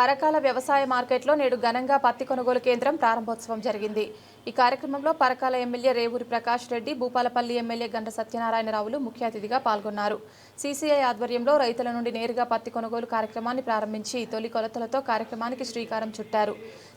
పరకాల వ్యవసాయ మార్కెట్లో నేడు ఘనంగా పత్తి కొనుగోలు కేంద్రం ప్రారంభోత్సవం జరిగింది. ఈ కార్యక్రమంలో పరకాల ఎమ్మెల్యే రేవూరి ప్రకాష్ రెడ్డి భూపాలపల్లి ఎమ్మెల్యే గంట సత్యనారాయణరావులు ముఖ్య అతిథిగా పాల్గొన్నారు. సీసీఐ ఆధ్వర్యంలో రైతుల నుండి నేరుగా పత్తి కొనుగోలు కార్యక్రమాన్ని ప్రారంభించి తొలి కొలతలతో కార్యక్రమానికి శ్రీకారం చుట్టారు.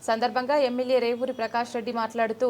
సందర్భంగా ఎమ్మెల్యే రేవూరి ప్రకాష్ రెడ్డి మాట్లాడుతూ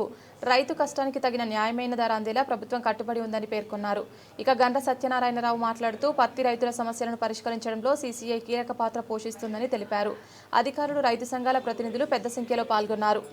రైతు కష్టానికి తగిన న్యాయమైన ధర అందేలా ప్రభుత్వం కట్టుబడి ఉందని పేర్కొన్నారు. ఇక గంట సత్యనారాయణరావు మాట్లాడుతూ పత్తి రైతుల సమస్యలను పరిష్కరించడంలో సీసీఐ కీలక పాత్ర పోషిస్తుందని తెలిపారు. అధికారులు రైతు సంఘాల ప్రతినిధులు పెద్ద సంఖ్యలో పాల్గొన్నారు.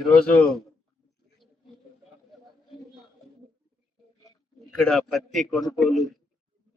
ఈరోజు ఇక్కడ పత్తి కొనుగోలు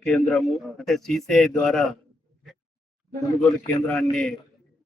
కేంద్రము అంటే సిసిఐ ద్వారా కొనుగోలు కేంద్రాన్ని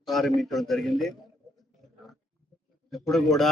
ప్రారంభించడం జరిగింది. ఎప్పుడు కూడా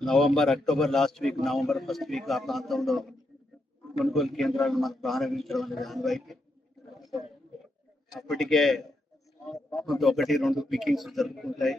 November October last week November first week ఆ ప్రాంతంలో కొనుగోలు కేంద్రాలను మనం ప్రారంభించడం అనేది ఆనవాయితీ. అప్పటికే కొంత ఒకటి రెండు పికింగ్స్ జరుగుతుంటాయి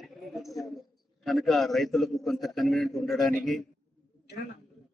కనుక రైతులకు కొంత కన్వీనియంట్ ఉండడానికి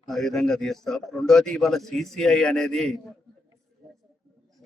ఆ విధంగా తీస్తాం. రెండోది ఇవాళ సిసిఐ అనేది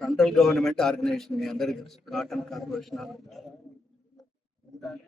సెంట్రల్ గవర్నమెంట్ ఆర్గనైజేషన్ మీ అందరికీ తెలుసు కాటన్ కార్పొరేషన్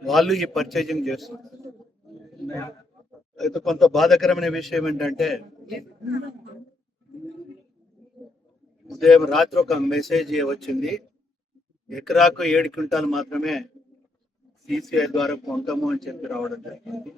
వాళ్ళు ఈ పర్చేజింగ్ చేస్తున్నారు. అయితే కొంత బాధాకరమైన విషయం ఏంటంటే ఉదయం రాత్రి ఒక మెసేజ్ వచ్చింది ఎకరాకు ఏడు క్వింటాలు మాత్రమే సిసిఐ ద్వారా కొంటాము అని చెప్పి రావడం జరిగింది.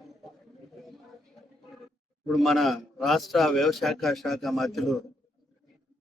ఇప్పుడు మన రాష్ట్ర వ్యవసాయ శాఖ మంత్రులు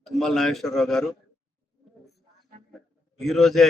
తుమ్మల నాగేశ్వరరావు గారు ఈరోజే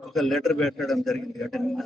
ఒక లెటర్ పెట్టడం జరిగింది. అంటే నిన్న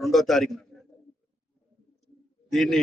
రెండో తారీఖు దీన్ని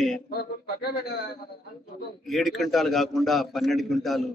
ఏడు క్వింటాలు కాకుండా పన్నెండు క్వింటాలు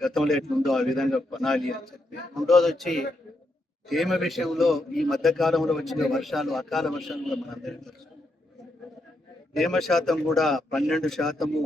గతంలో ఎట్లుందో ఆ విధంగా కొనాలి అని చెప్పి. రెండోది వచ్చి తేమ విషయంలో ఈ మధ్య కాలంలో వచ్చిన వర్షాలు అకాల వర్షాలు కూడా మనందరికీ తెలుసు. తేమ శాతం కూడా పన్నెండు శాతము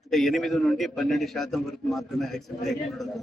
అంటే ఎనిమిది నుండి పన్నెండు శాతం వరకు మాత్రమే యాక్సెప్ట్ చేయకపోవడం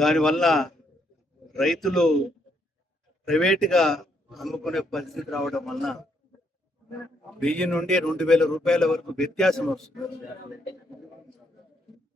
దానివల్ల రైతులు ప్రైవేటుగా అమ్ముకునే పరిస్థితి రావడం వలన వెయ్యి నుండి రెండు వేల రూపాయల వరకు వ్యత్యాసం వస్తుంది.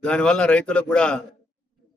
దానివల్ల రైతులకు కూడా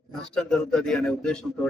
నష్టం జరుగుతుంది అనే ఉద్దేశంతో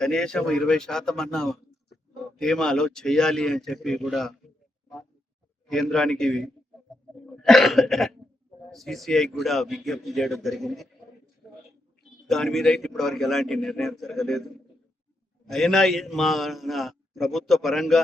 కనీసం ఇరవై శాతం అన్న తేమాలో చేయాలి అని చెప్పి కూడా కేంద్రానికి సిసిఐ కూడా విజ్ఞప్తి చేయడం జరిగింది. దాని మీద అయితే ఇప్పటివరకు ఎలాంటి నిర్ణయం జరగలేదు. అయినా మా ప్రభుత్వ పరంగా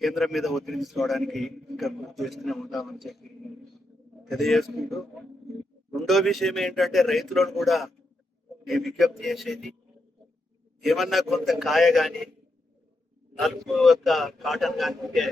కేంద్రం మీద ఒత్తిడి తీసుకోవడానికి ఇంకా గుర్తు చేస్తూనే ఉంటామని చెప్పి తెలియజేసుకుంటూ రెండో విషయం ఏంటంటే రైతులను కూడా నేను విజ్ఞప్తి చేసేది ఏమన్నా కొంత కాయ కానీ నలుపు యొక్క కాటన్ కానీ ఉంటే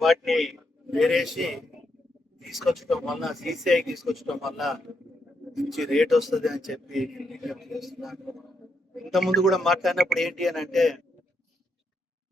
వాటిని వేరేసి తీసుకొచ్చడం వల్ల సీసీఐ తీసుకొచ్చడం వల్ల మంచి రేట్ వస్తుంది అని చెప్పి చేస్తున్నాను ఇంతకుముందు కూడా మాట్లాడినప్పుడు ఏంటి అని అంటే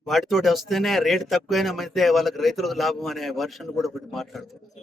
వాటితోటి వస్తేనే రేట్ తక్కువైనా అయితే వాళ్ళకి రైతులకు లాభం అనే వర్షన్ కూడా ఒకటి మాట్లాడుతుంది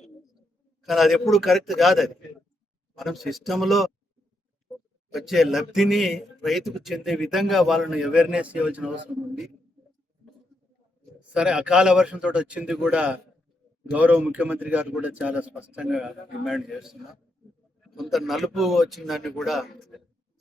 కానీ అది ఎప్పుడు కరెక్ట్ కాదు అది. మనం సిస్టంలో వచ్చే లబ్ధిని రైతుకు చెందే విధంగా వాళ్ళని అవేర్నెస్ చేయవలసిన అవసరం ఉంది. సరే అకాల వర్షంతో వచ్చింది కూడా గౌరవ ముఖ్యమంత్రి గారు కూడా చాలా స్పష్టంగా డిమాండ్ చేస్తున్నారు కొంత నలుపు వచ్చిన దాన్ని కూడా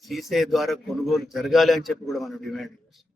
సీసే ద్వారా కొనుగోలు జరగాలి అని చెప్పి కూడా మనం డిమాండ్ చేస్తున్నాం.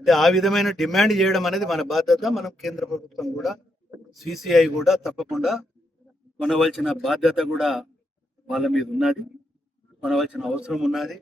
అంటే ఆ విధమైన డిమాండ్ చేయడం అనేది మన బాధ్యత. మనం కేంద్ర ప్రభుత్వం కూడా సిసిఐ కూడా తప్పకుండా కొనవలసిన బాధ్యత కూడా వాళ్ళ మీద ఉన్నది. కొనవలసిన అవసరం ఉన్నది.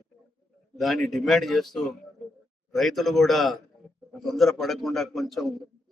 దాన్ని డిమాండ్ చేస్తూ రైతులు కూడా తొందర పడకుండా కొంచెం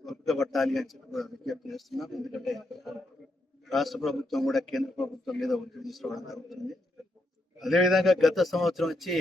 ఓపిక పట్టాలి అని చెప్పి కూడా విజ్ఞప్తి చేస్తున్నాం. ఎందుకంటే రాష్ట్ర ప్రభుత్వం కూడా కేంద్ర ప్రభుత్వం మీద ఒత్తిడి తీసుకోవడం జరుగుతుంది. అదేవిధంగా గత సంవత్సరం వచ్చి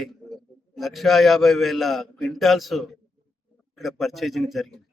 లక్షా యాభై వేల క్వింటాల్స్ ఇక్కడ పర్చేజింగ్ జరిగింది.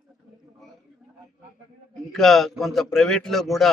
ఇంకా కొంత ప్రైవేట్లో కూడా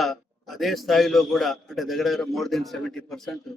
అదే స్థాయిలో కూడా అంటే దగ్గర దగ్గర మోర్ దెన్ సెవెంటీ పర్సెంట్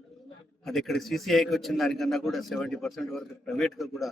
అది ఇక్కడ సీసీఐకి వచ్చిన దానికన్నా కూడా సెవెంటీ పర్సెంట్ వరకు ప్రైవేట్గా కూడా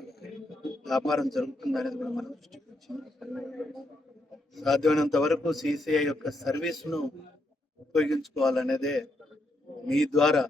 వ్యాపారం జరుగుతుంది అనేది కూడా మనం దృష్టికి వచ్చింది. సాధ్యమైనంత వరకు సిసిఐ యొక్క సర్వీస్ను ఉపయోగించుకోవాలనేదే మీ ద్వారా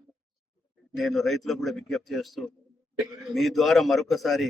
నేను రైతులకు కూడా విజ్ఞప్తి చేస్తూ మీ ద్వారా మరొకసారి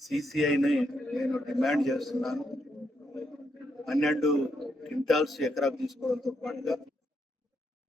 సిసిఐని నేను డిమాండ్ చేస్తున్నాను. పన్నెండు క్వింటాల్స్ ఎకరాకు తీసుకోవడంతో పాటుగా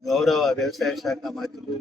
గౌరవ వ్యవసాయ శాఖ మంత్రులు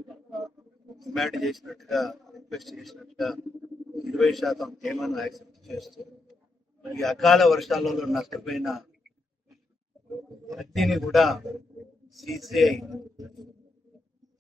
డిమాండ్ చేసినట్టుగా రిక్వెస్ట్ చేసినట్టుగా ఇరవై శాతం తేమను యాక్సెప్ట్ చేస్తూ ఈ అకాల వర్షాలలో నష్టపోయిన పత్తిని కూడా సిసిఐ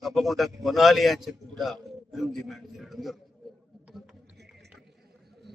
తప్పకుండా కొనాలి అని చెప్పి కూడా మేము డిమాండ్ చేయడం జరుగుతుంది.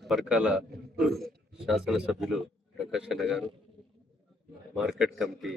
పరకాల శాసనసభ్యులు ప్రకాష్ అన్న గారు మార్కెట్ కమిటీ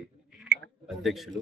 అధ్యక్షులు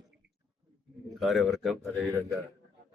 కార్యవర్గం అదేవిధంగా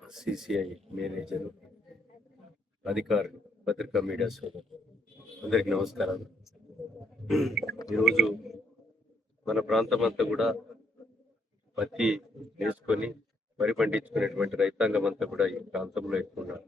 సిసిఐ మేనేజరు అధికారులు పత్రికా మీడియా సోదరులు అందరికీ నమస్కారాలు. ఈరోజు మన ప్రాంతం అంతా కూడా పత్తి వేసుకొని వరి పండించుకునేటువంటి రైతాంగం అంతా కూడా ఈ ప్రాంతంలో ఎక్కువ ఉన్నారు.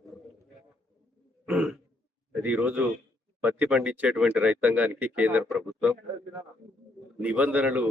అది ఈరోజు పత్తి పండించేటువంటి రైతాంగానికి కేంద్ర ప్రభుత్వం నిబంధనలు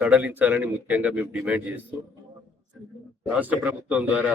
సడలించాలని ముఖ్యంగా మేము డిమాండ్ చేస్తూ రాష్ట్ర ప్రభుత్వం ద్వారా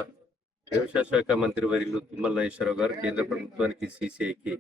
వ్యవసాయ శాఖ మంత్రి వర్యులు తుమ్మల నాగేశ్వరరావు గారు కేంద్ర ప్రభుత్వానికి సిసిఐకి.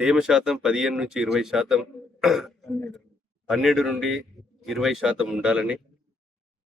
తేమ శాతం పదిహేను నుంచి ఇరవై శాతం పన్నెండు నుండి ఇరవై శాతం ఉండాలని.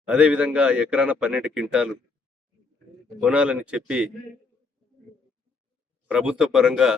అదేవిధంగా ఎకరాన పన్నెండు క్వింటాలు కొనాలని చెప్పి ప్రభుత్వ పరంగా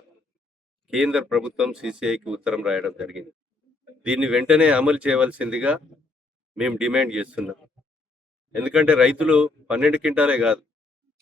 కేంద్ర ప్రభుత్వం సిసిఐకి ఉత్తరం రాయడం జరిగింది. దీన్ని వెంటనే అమలు చేయవలసిందిగా మేము డిమాండ్ చేస్తున్నాం. ఎందుకంటే రైతులు పన్నెండు క్వింటాలే కాదు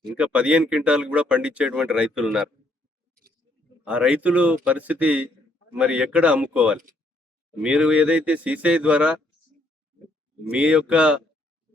ఇంకా పదిహేను క్వింటాలు కూడా పండించేటువంటి రైతులు ఉన్నారు ఆ రైతులు పరిస్థితి మరి ఎక్కడ అమ్ముకోవాలి? మీరు ఏదైతే సిసిఐ ద్వారా మీ యొక్క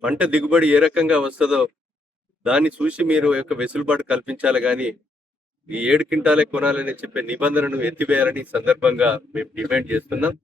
పంట దిగుబడి ఏ రకంగా వస్తుందో దాన్ని చూసి మీరు యొక్క వెసులుబాటు కల్పించాలి కానీ ఈ ఏడు క్వింటాలే కొనాలని చెప్పే నిబంధనను ఎత్తివేయాలని సందర్భంగా మేము డిమాండ్ చేస్తున్నాం.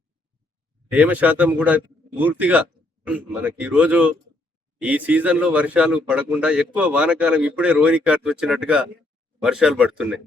తేమ శాతం కూడా పూర్తిగా మనకి ఈరోజు ఈ సీజన్లో వర్షాలు పడకుండా ఎక్కువ వానకాలం ఇప్పుడే రోహిణి కార్తె వచ్చినట్టుగా వర్షాలు పడుతున్నాయి.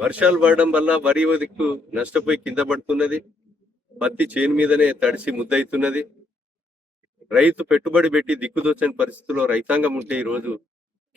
వర్షాలు పడడం వల్ల వరి దిక్కు నష్టపోయి కింద పడుతున్నది. పత్తి చేను మీదనే తడిసి ముద్దయితున్నది. రైతు పెట్టుబడి పెట్టి దిక్కుదోచని పరిస్థితుల్లో రైతాంగం ఉంటే ఈ రోజు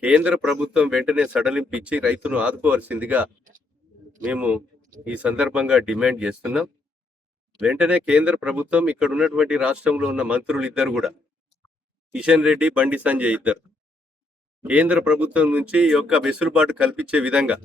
కేంద్ర ప్రభుత్వం వెంటనే సడలింపించి రైతును ఆదుకోవాల్సిందిగా మేము ఈ సందర్భంగా డిమాండ్ చేస్తున్నాం. వెంటనే కేంద్ర ప్రభుత్వం ఇక్కడ ఉన్నటువంటి రాష్ట్రంలో ఉన్న మంత్రులు ఇద్దరు కూడా కిషన్ రెడ్డి బండి సంజయ్ ఇద్దరు. కేంద్ర ప్రభుత్వం నుంచి ఈ యొక్క వెసులుబాటు కల్పించే విధంగా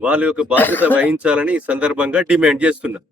వాళ్ళ యొక్క బాధ్యత వహించాలని ఈ సందర్భంగా డిమాండ్ చేస్తున్నారు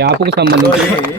యాప్కు సంబంధించి